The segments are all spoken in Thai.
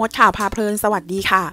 มดข่าวพาเพลินสวัสดีค่ะ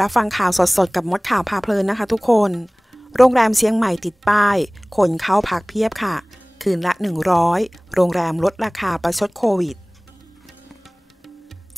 รับฟังข่าวสดๆ กับมดข่าวพาเพลินนะคะทุกคน โรงแรมเชียงใหม่ติดป้าย คนเข้าพักเพียบค่ะ คืนละ 100 โรงแรมลดราคาประชดโควิด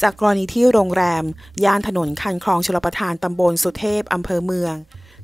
จากกรณีที่โรงแรม ย่านถนนคันคลองชลประทานตำบลสุเทพอำเภอเมือง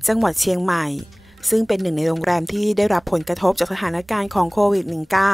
จังหวัดเชียงใหม่ ซึ่งเป็นหนึ่งในโรงแรมที่ได้รับผลกระทบจากสถานการณ์ของโควิด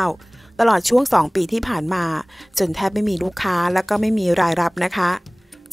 -19 ตลอดช่วง 2 ปีที่ผ่านมา จนแทบไม่มีลูกค้าและก็ไม่มีรายรับนะคะ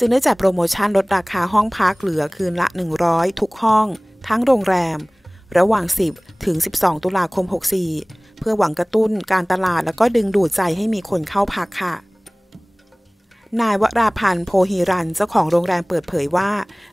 จึงได้จัดโปรโมชั่นลดราคาห้องพักเหลือคืนละ 100 ทุกห้อง ทั้งโรงแรม ระหว่าง 10 ถึง 12 ตุลาคม 64 เพื่อหวังกระตุ้นการตลาดแล้วก็ดึงดูดใจให้มีคนเข้าพักค่ะนายวราพันธ์โพฮีรันเจ้าของโรงแรมเปิดเผยว่า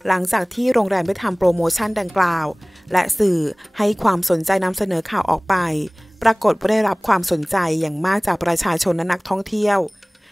หลังจากที่โรงแรมได้ทำโปรโมชั่นดังกล่าว และสื่อให้ความสนใจนำเสนอข่าวออกไป ปรากฏว่าได้รับความสนใจอย่างมากจากประชาชนและนักท่องเที่ยว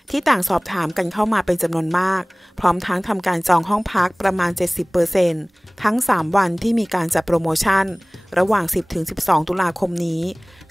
ที่ต่างสอบถามกันเข้ามาเป็นจำนวนมาก พร้อมทั้งทำการจองห้องพักประมาณ 70%ทั้ง 3 วันที่มีการจัดโปรโมชั่น ระหว่าง 10-12 ตุลาคมนี้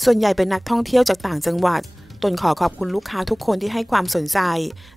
ส่วนใหญ่เป็นนักท่องเที่ยวจากต่างจังหวัดตนขอขอบคุณลูกค้าทุกคนที่ให้ความสนใจ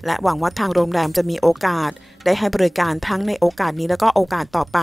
และหวังว่าทางโรงแรมจะมีโอกาส ได้ให้บริการทั้งในโอกาสนี้แล้วก็โอกาสต่อไป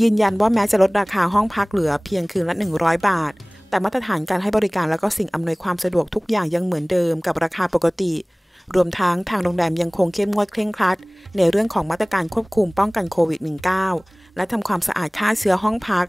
ยืนยันว่าแม้จะลดราคาห้องพักเหลือเพียงคืนละ 100 บาท แต่มาตรฐานการให้บริการและก็สิ่งอำนวยความสะดวกทุกอย่างยังเหมือนเดิมกับราคาปกติ รวมทั้งทางโรงแรมยังคงเข้มงวดเคร่งครัด ในเรื่องของมาตรการควบคุมป้องกันโควิด -19 และทำความสะอาดฆ่าเชื้อห้องพัก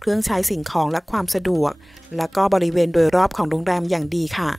เครื่องใช้สิ่งของและความสะดวก และก็บริเวณโดยรอบของโรงแรมอย่างดีค่ะ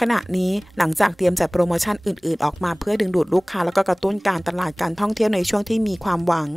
ขณะนี้หลังจากเตรียมจัดโปรโมชั่นอื่น ๆ ออกมาเพื่อดึงดูดลูกค้าแล้วก็กระตุ้นการตลาดการท่องเที่ยวในช่วงที่มีความหวัง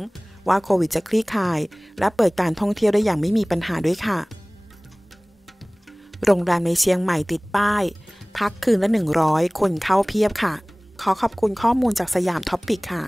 ว่าโควิดจะคลี่คลาย และเปิดการท่องเที่ยวได้อย่างไม่มีปัญหาด้วยค่ะ โรงแรมในเชียงใหม่ติดป้าย พักคืนละ 100 คนเข้าเพียบค่ะ ขอขอบคุณข้อมูลจากสยามท็อปปิกค่ะ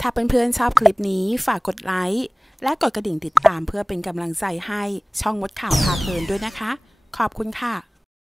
ถ้าเพื่อนๆชอบคลิปนี้ฝากกดไลค์และกดกระดิ่งติดตามเพื่อเป็นกำลังใจให้ช่องมดข่าวพาเพลินด้วยนะคะ ขอบคุณค่ะ